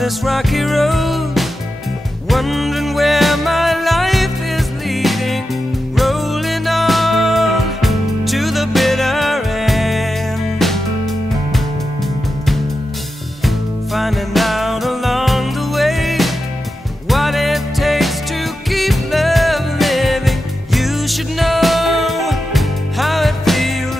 this rocky road, wondering where my life.